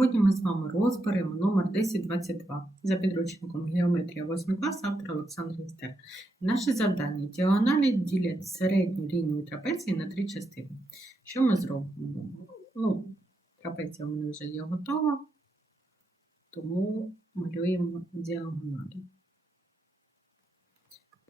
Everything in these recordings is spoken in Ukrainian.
Сьогодні ми з вами розберемо номер 1022 за підручником Геометрія 8 клас автор Олександр Істер. Наше завдання діагоналі ділять середню лінію трапеції на три частини. Що ми зробимо? Ну, трапеція у мене вже є готова, тому малюємо діагоналі.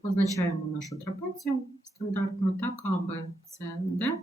Позначаємо нашу трапецію стандартно, так, А, Б, С, Д.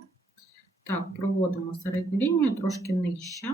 Так, проводимо середню лінію трошки нижче,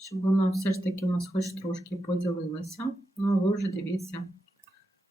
щоб вона все ж таки у нас хоч трошки поділилася. Ну, а ви вже дивіться,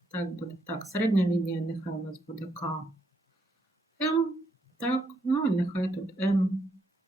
так буде. Так, середня лінія нехай у нас буде К, М, так, ну і нехай тут Н,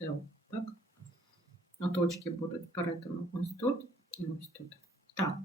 Л, так. А точки будуть перетину ось тут і ось тут. Так,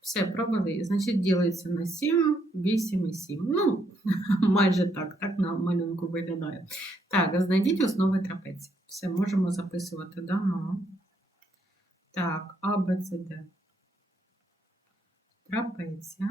все, провели. Значить, ділиться на 7, 8 і 7. Ну, майже так, так на малюнку виглядає. Так, знайдіть основи трапеції. Все, можемо записувати дано. Так, А, Б, С, Д. Трапеція.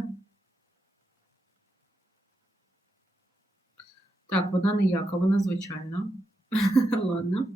Так, вона ніяка, вона звичайна. Ладно.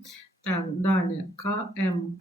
Так, далі КМ.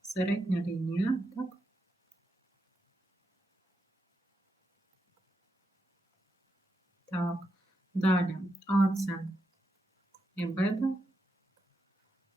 Середня лінія, так? Так, далі АЦ і БД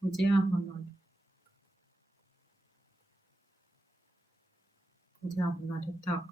діагональ. Діагоналі, так.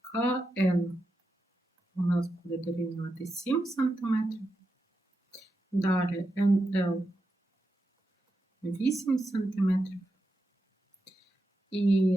КН у нас буде дорівнювати 7 см. Далі НЛ 8 см. І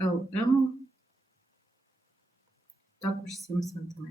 ЛМ також 7 см.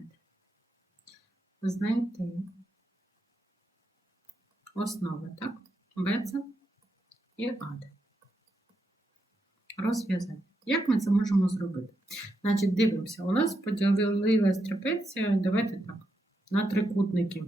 Знайти основи, так? БЦ і АД. Розв'язати. Як ми це можемо зробити? Значить, дивимося, у нас поділилась трапеція, давайте так, на трикутники.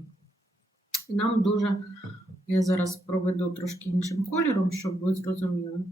І нам дуже, я зараз проведу трошки іншим кольором, щоб ви зрозуміли.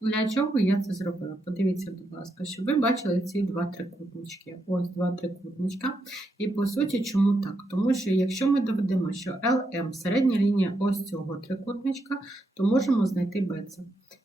Для чого я це зробила? Подивіться, будь ласка, щоб ви бачили ці два трикутнички. Ось два трикутничка. І по суті, чому так? Тому що якщо ми доведемо, що LM середня лінія ось цього трикутничка, то можемо знайти BC.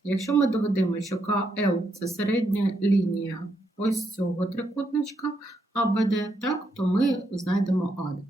Якщо ми доведемо, що KL це середня лінія ось цього трикутничка, а BD, так, то ми знайдемо AD.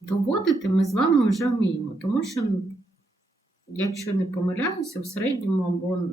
Доводити ми з вами вже вміємо, тому що, якщо не помиляюся, в середньому або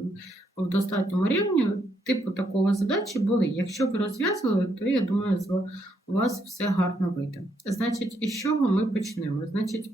в достатньому рівні типу такого задачі були. Якщо ви розв'язували, то я думаю, у вас все гарно вийде. Значить, із чого ми почнемо? Значить,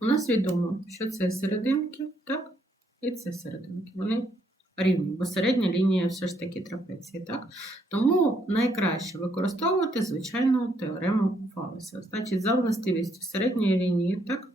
у нас відомо, що це серединки, так? І це серединки. Вони рівні, бо середня лінія все ж таки трапеції, так? Тому найкраще використовувати, звичайно, теорему Фалеса. Значить, за властивістю середньої лінії, так?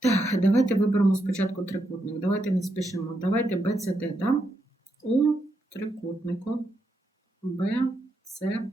Так, давайте виберемо спочатку трикутник. Давайте не спішимо. Давайте BCD, да? У трикутнику BCD,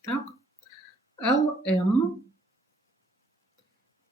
так? LM,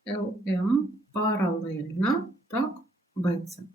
LM паралельна, так, BC.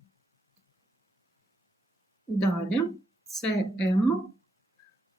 Далі CM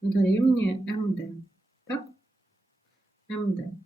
дорівнює MD, так? MD.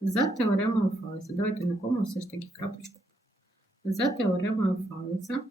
За теоремою Фалеса. Давайте на кому все ж таки крапочку. За теоремою Фалеса.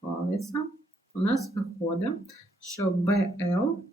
Фалеса у нас виходить, що BL,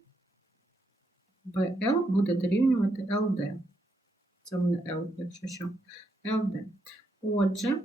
BL буде дорівнювати LD. Це мене L, якщо що. LD. Отже,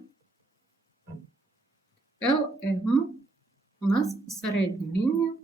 LM у нас середня лінія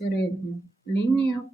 середня лінія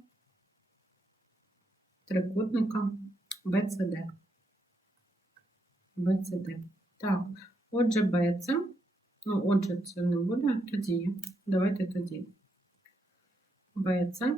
трикутника BCD. BCD. Так, отже, BC, ну, отже, це не буде тоді. Давайте тоді. BC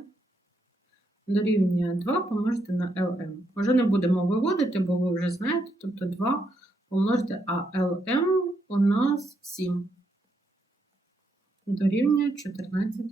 дорівнює 2 помножити на LM. Уже не будемо виводити, бо ви вже знаєте, тобто 2 помножити, а LM у нас 7. Дорівнює 14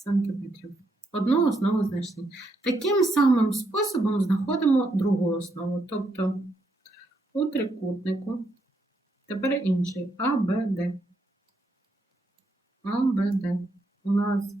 сантиметрів. Одну основу знайшли. Таким самим способом знаходимо другу основу. Тобто у трикутнику, тепер інший АБД. АБД. У нас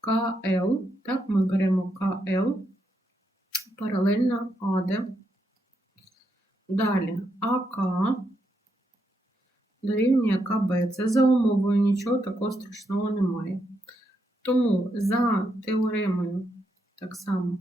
КЛ. Так, ми беремо КЛ паралельно АД. Далі АК дорівнює КБ. Це за умовою нічого такого страшного немає. Тому за теоремою так само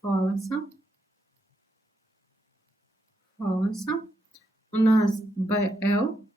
Фалеса. Фалеса. У нас БЛ.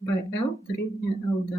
БЛ дорівнює ЛД.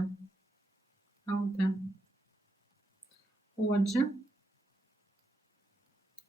ЛД. Отже,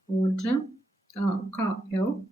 отже, КЛ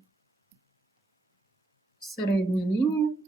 середня лінія.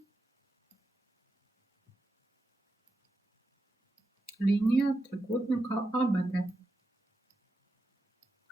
Лінія трикутника АБД.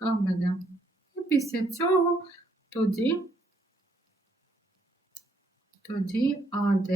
АБД. І після цього тоді, тоді АД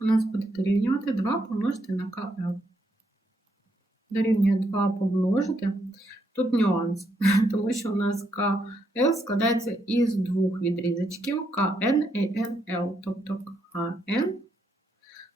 у нас буде дорівнювати 2 помножити на КЛ. Дорівнює 2 помножити. Тут нюанс, тому що у нас КЛ складається із двох відрізочків КН і НЛ, тобто КН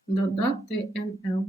додати НЛ.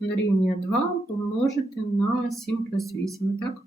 Дорівнює 2 помножити на 7 плюс 8, так?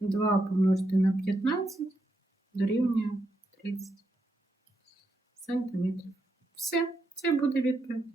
2 помножити на 15 дорівнює 30 сантиметрів. Все, це буде відповідь.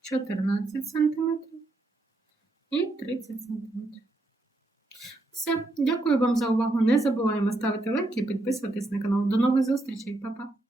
14 сантиметрів і 30 сантиметрів. Все, дякую вам за увагу. Не забуваємо ставити лайки і підписуватись на канал. До нових зустрічей, Па-па!